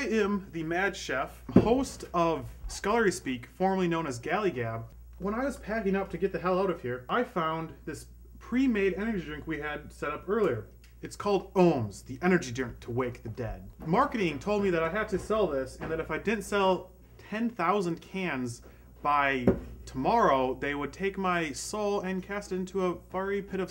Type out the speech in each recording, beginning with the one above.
I am the Mad Chef, host of Scullery Speak, formerly known as Gallygab. When I was packing up to get the hell out of here, I found this pre-made energy drink we had set up earlier. It's called Ohms, the energy drink to wake the dead. Marketing told me that I had to sell this and that if I didn't sell 10,000 cans by tomorrow, they would take my soul and cast it into a fiery pit of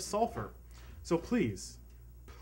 sulfur. So please,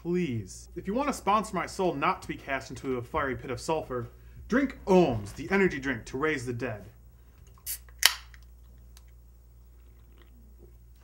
please, if you want to sponsor my soul not to be cast into a fiery pit of sulfur, drink Ohms, the energy drink to raise the dead.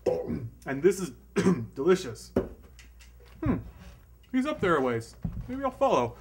And this is delicious. Hmm. He's up there a ways. Maybe I'll follow.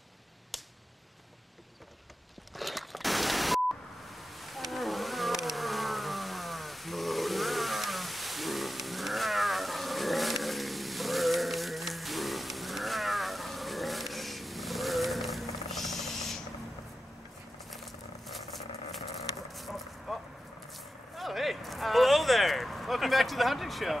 Welcome back to the hunting show.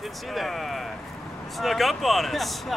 Didn't see that. Uh, snuck up on us.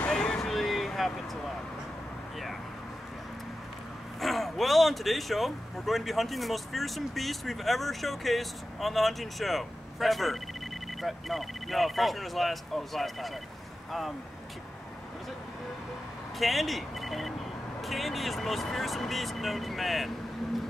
That usually happens a lot. yeah. well, on today's show, we're going to be hunting the most fearsome beast we've ever showcased on the hunting show. Ever. Fre- no. No, freshman Oh. was last. Oh, was sorry, last time. sorry. Um, what is it? Candy. Candy. Candy is the most fearsome beast known to man,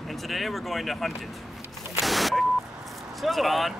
and today we're going to hunt it. So, Is it on?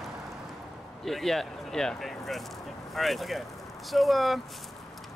Y- yeah, yeah. Okay, we're good. All right. Okay. So, uh,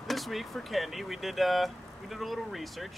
this week for candy, we did uh, we did a little research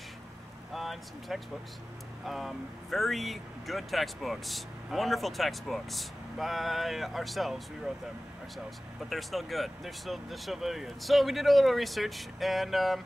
on some textbooks um, Very good textbooks. Wonderful textbooks, by ourselves. We wrote them ourselves. but they're still good. They're still they're still very good. So we did a little research and um,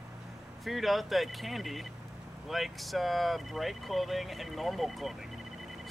figured out that Candy likes uh, bright clothing and normal clothing.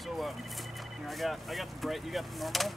So um, you know, I got I got the bright. You got the normal.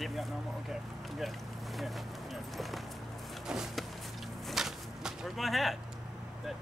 Yep. Normal. Okay. Good. Where's my hat? That.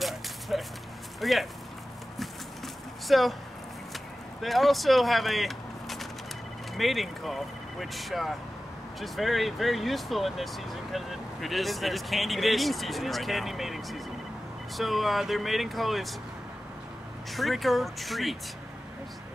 Sorry. Sorry. Okay. So they also have a mating call, which uh, which is very very useful in this season because it, It is- their- it is candy it mating is- season It is right candy now. mating season. So uh, their mating call is Trick or treat.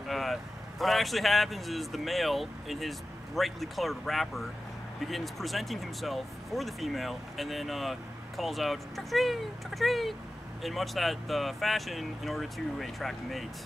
Uh, what Um, actually happens is the male, in his brightly colored wrapper, begins presenting himself for the female, and then uh, calls out "trick or treat, trick or treat," in much that uh, fashion, in order to attract mates.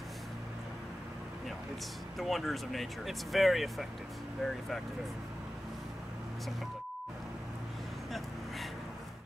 You know, It's the wonders of nature. it's very effective. very effective. Like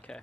Okay.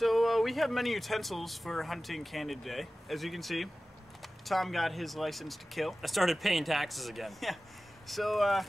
So uh, we have many utensils for hunting candy today. As you can see, Tom got his license to kill. I started paying taxes again. Yeah. So uh,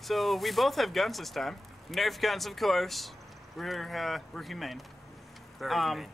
so we both have guns this time. Nerf guns, of course. We're uh, we're humane. Very Um, humane.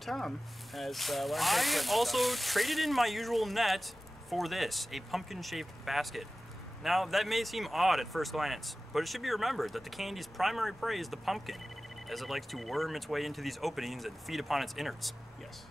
Tom has. Uh, why don't you I also yourself? traded in my usual net for this, a pumpkin-shaped basket. Now, that may seem odd at first glance, but it should be remembered that the candy's primary prey is the pumpkin, as it likes to worm its way into these openings and feed upon its innards. yes.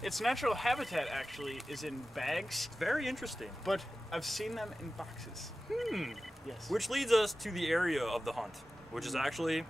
Its natural habitat actually is in bags, Very interesting. but I've seen them in boxes. Hmm. Yes. Which leads us to the area of the hunt, which is actually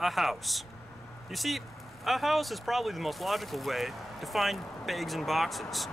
a house. You see, a house is probably the most logical way to find bags and boxes.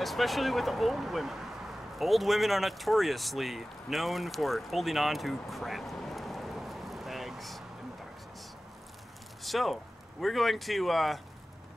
Especially with old women. Old women are notoriously known for holding on to crap. bags and boxes. So, we're going to uh,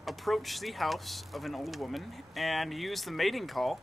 approach the house of an old woman and use the mating call,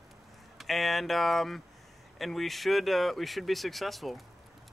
and um, and we should uh, we should be successful.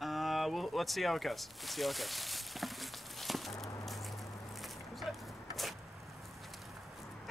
Uh, well, let's see how it goes. Let's see how it goes. Who's that?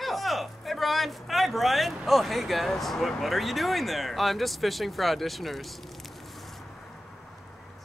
Oh, Hey, Brian. hi Brian. Oh, hey guys. What, what are you doing there? I'm just fishing for auditioners.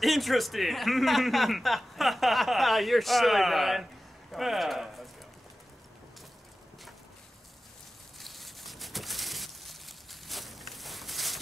Interesting. You're silly, ah. uh, Brian. Ah. Let's go.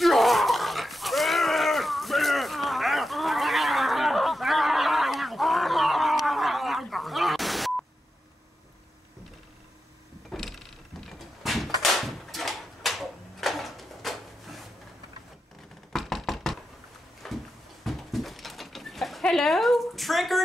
Let's go.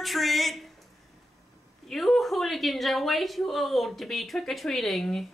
Treat! You hooligans are way too old to be trick or treating.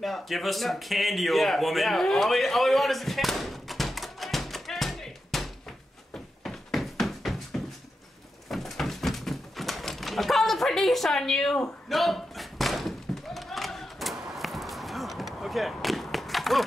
No. Give us no. some candy, old yeah, woman. Yeah. All we, all we want is a candy. I'll call the police on you. Nope. Okay. Whoa.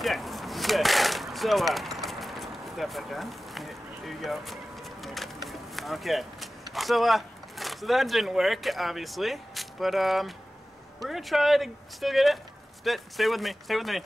Okay. Good. So, uh, step back down. Here, you go. Okay. So, uh, so that didn't work, obviously, but um, we're gonna try to still get it. Stay, stay with me. Stay with me.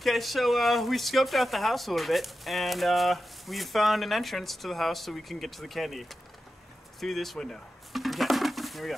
Okay, so uh, we scoped out the house a little bit, and uh, we found an entrance to the house so we can get to the candy through this window. Okay, here we go.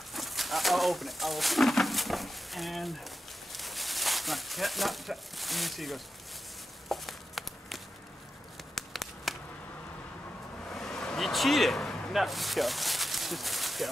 I- I'll open it. I'll open it. And on. Yeah, no, let me see. It goes. You cheated. No, just go. Just go.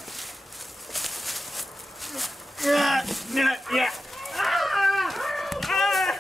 Yeah, yeah, yeah. Ah! Ah!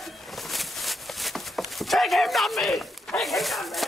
Take him, not me! Take him, not me!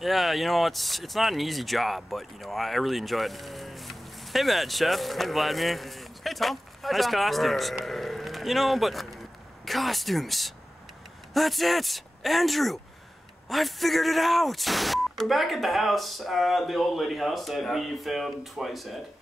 Yeah, you know, it's it's not an easy job, but you know, I, I really enjoy it. Hey, Mad Chef. Hey, Vladimir. Hey, Tom. Hi, Nice Tom. costumes. You know, but costumes. That's it, Andrew. I figured it out. We're back at the house, uh, the old lady house that Yeah. we failed twice at.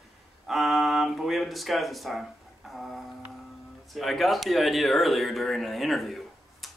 Um, but we have a disguise this time. Uh, let's see I got the idea earlier during an interview.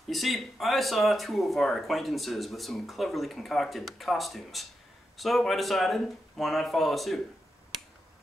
You see, I saw two of our acquaintances with some cleverly concocted costumes. So I decided, why not follow suit?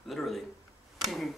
Literally.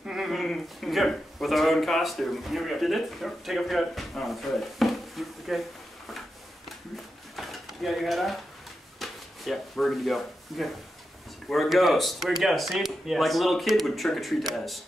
Okay, With our own costume. here we go. Did it? Yep, Take off your hat. Oh, that's right. Okay. You got your hat on? Yeah, we're good to go. Okay. We're a ghost. Where'd it go? See? Yes. Like a little kid would trick or treat to us.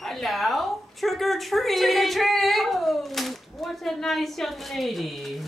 Hello? Trick or treat! Trick or treat! Oh, what a nice young lady.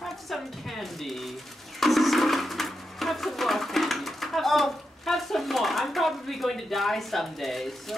Have some candy. Have some more candy. Have oh. some, have some more. I'm probably going to die someday, so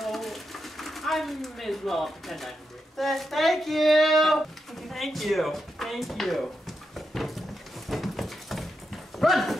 I may as well pretend I'm hungry. Thank you. Thank you. Thank you. Run.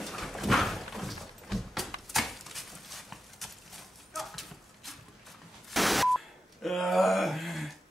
Uh,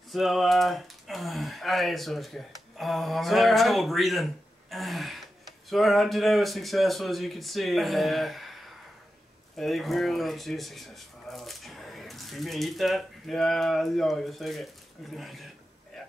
so, uh, I so much good. Oh, I'm So having trouble breathing. So our hunt today was successful, as you can see, and uh, I think we were a little too successful. That was Are you gonna eat that? Yeah, no, you take it. Yeah.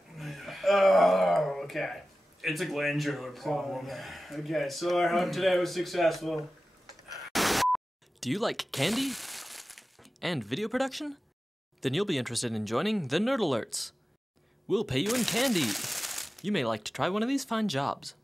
Oh, okay. It's a glandular So, okay, so our hunt today was successful. Do you like candy? And video production? Then you'll be interested in joining the Nerd Alerts. We'll pay you in candy. You may like to try one of these fine jobs.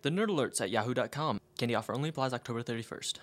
The Nerd Alerts at yahoo.com. Candy offer only applies October 31st.